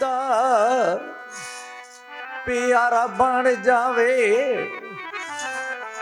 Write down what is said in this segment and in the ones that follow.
ਦਾ ਪਿਆਰਾ ਬਣ ਜਾਵੇ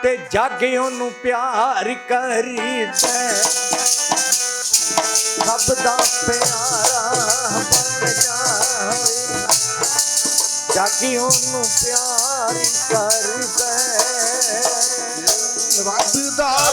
ਤੇ ਜੱਗ ਉਹਨੂੰ ਪਿਆਰ ਕਰੀਦਾ। ਰੱਬ ਦਾ ਪਿਆਰਾ ਬਣ ਜਾਵੇ, ਜੱਗ ਉਹਨੂੰ ਪਿਆਰ ਕਰਦਾ। ਰੱਬ ਦਾ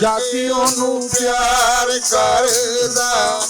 ਜਾਤੀ ਉਹਨੂੰ ਪਿਆਰ ਕਰਦਾ।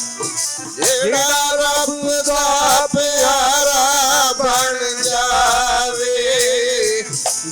ਜਿਹੜਾ ਰੱਬ ਦਾ ਪਿਆਰਾ ਬਣ ਜਾਵੇ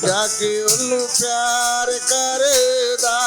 ਜਾਤੀ ਉਹਨੂੰ ਪਿਆਰ ਕਰਦਾ।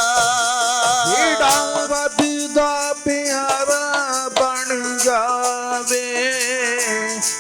ਜਿਹੜਾ ਰੱਬ ਦਾ ਪਿਆਰਾ ਬਣ ਜਾਵੇ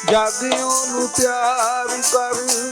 ਜਗ ਉਹਨੂੰ ਪਿਆਰ ਕਰਦਾ।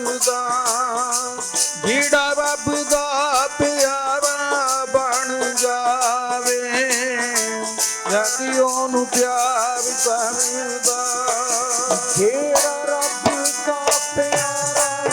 ਜਗ ਉਹਨੂੰ ਪਿਆਰ ਕਰਦਾ। ਜਿਹੜਾ ਰੱਬ ਦਾ ਪਿਆਰਾ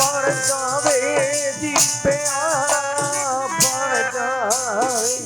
ਬਣ ਜਾਵੇ ਜੀ, ਪਿਆਰਾ ਬਣ ਜਾਵੇ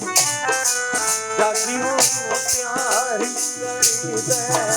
ਜਾਗੀ ਨੂੰ ਪਿਆਰ ਕਰੀਦਾ।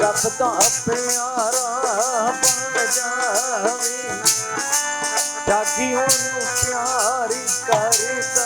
ਰੱਬ ਦਾ ਪਿਆਰਾ ਬਣ ਜਾਵੇ। ਜਾਗੀ ਨੂੰ ਪਿਆਰ ਕਰਦਾ।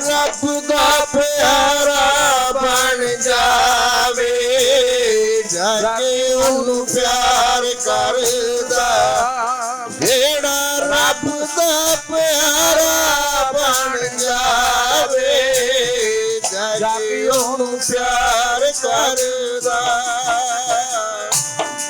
ਰੱਬ ਦਾ ਪਿਆਰਾ ਬਣ ਜਾਵੇ ਜਾਕੇ ਉਹਨੂੰ ਪਿਆਰ ਕਰਦਾ। ਜਿਹੜਾ ਰੱਬ ਦਾ ਪਿਆਰਾ ਬਣ ਜਾਵੇ ਜਾਕੇ ਉਹਨੂੰ ਪਿਆਰ ਕਰਦਾ।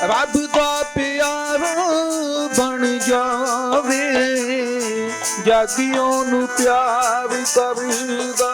ਰੱਬ ਦਾ ਜਾਗਿਓ ਨੂੰ ਪਿਆਰ ਕਰਦਾ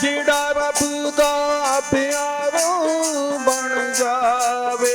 ਜਿਹੜਾ ਰੱਬ ਦਾ ਪਿਆਰ ਬਣ ਜਾਵੇ,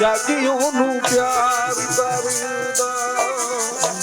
ਜਾਗਿਓ ਨੂੰ ਪਿਆਰ ਕਰਦਾ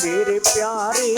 ਮੇਰੇ ਪਿਆਰੇ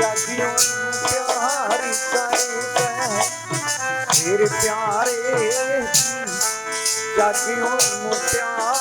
ਜਾਗਿਓ ਨੂੰ ਪਿਆਰ ਕਰਦਾ ਮੇਰੇ ਪਿਆਰੇ ਜਾਗੀ ਉਹਨੂੰ ਪਿਆਰ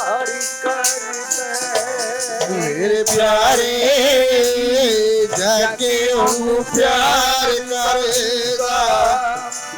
ਮੇਰੇ ਪਿਆਰੇ ਜਾਕੇ ਉਹਨੂੰ ਪਿਆਰ ਕਰਦਾ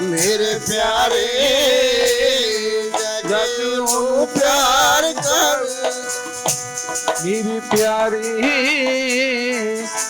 ਮੇਰੇ ਪਿਆਰੇ ਜਾਕੇ ਉਹਨੂੰ ਪਿਆਰ ਕਰਦਾ ਮੇਰੀ ਪਿਆਰੀ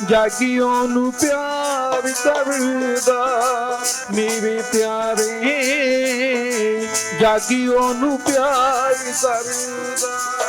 ਜਾਗੀ ਉਹਨੂੰ ਪਿਆਰ ਕਰਦਾ ਮੇਰੇ ਪਿਆਰੇ ਜਾਗੀ ਨੂੰ ਪਿਆਰ ਕਰਦਾ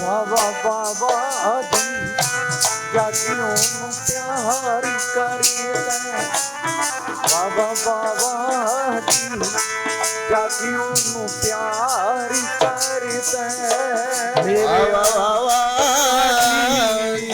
ਵਾ ਵਾ ਵਾ ਵਾ ਜੀ। ਜਾਗੀ ਉਹਨੂੰ ਪਿਆਰ ਕਰਦਾ ਵਾ ਵਾ ਵਾ ਵਾ ਜੀ। ਜਾਗੀ ਉਹਨੂੰ ਪਿਆਰ ਕਰਦਾ ਵਾ ਵਾ ਵਾ ਵਾ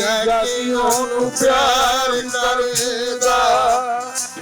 ਜਾਕੇ ਉਹਨੂੰ ਪਿਆਰ ਕਰਦਾ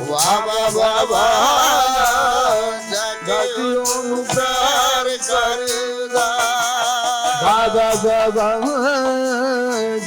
ਵਾ ਵਾ ਬਾਬਾ ਬਾਬਾ,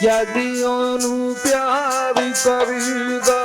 ਜਗਿਓ ਨੂੰ ਪਿਆਰ ਕਰਦਾ।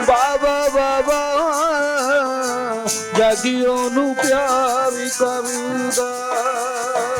ਬਾਬਾ ਬਾਬਾ, ਜਗਿਓ ਨੂੰ ਪਿਆਰ ਕਰਦਾ।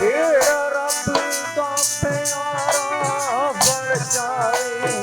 ਜਿਹੜਾ ਰੱਬ ਦਾ ਪਿਆਰਾ ਬਣ ਜਾਏ।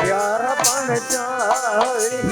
ਪਿਆਰਾ ਬਣ ਜਾਏ।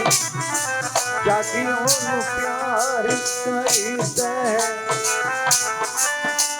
ਜਾਗਿਓ ਨੂੰ ਪਿਆਰ ਕਰਦਾ।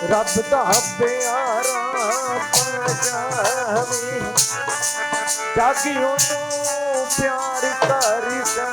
ਰੱਬ ਦਾ ਪਿਆਰਾ ਬਣ ਜਾਵੇ ਜਾਗੀ ਉਹਨੂੰ ਪਿਆਰ ਕਰਦਾ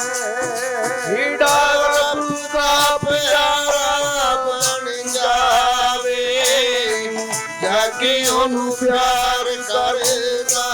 ਜਿਹੜਾ ਰੱਬ ਦਾ ਪਿਆਰਾ ਬਣ ਜਾਵੇ। ਜਾਕੇ ਉਹਨੂੰ ਪਿਆਰ ਕਰਦਾ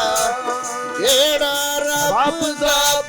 ਜਿਹੜਾ ਰੱਬ ਦਾ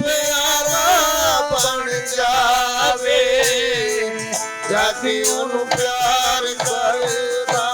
ਜਾਕੇ ਉਹਨੂੰ ਪਿਆਰ ਕਰਦਾ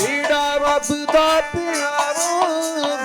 ਜਿਹੜਾ ਰੱਬ ਦਾ ਪਿਆਰ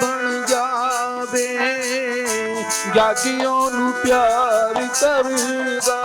ਬਣ ਜਾਵੇ? ਜਾਗੀ ਉਹਨੂੰ ਪਿਆਰ ਕਰਦਾ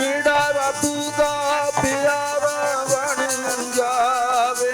ਜਿਹੜਾ ਰੱਬ ਦਾ ਪਿਆਰ ਬਣ ਜਾਵੇ?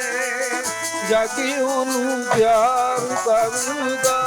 ਜਾਗੀ ਉਹਨੂੰ ਪਿਆਰ ਕਰਦਾ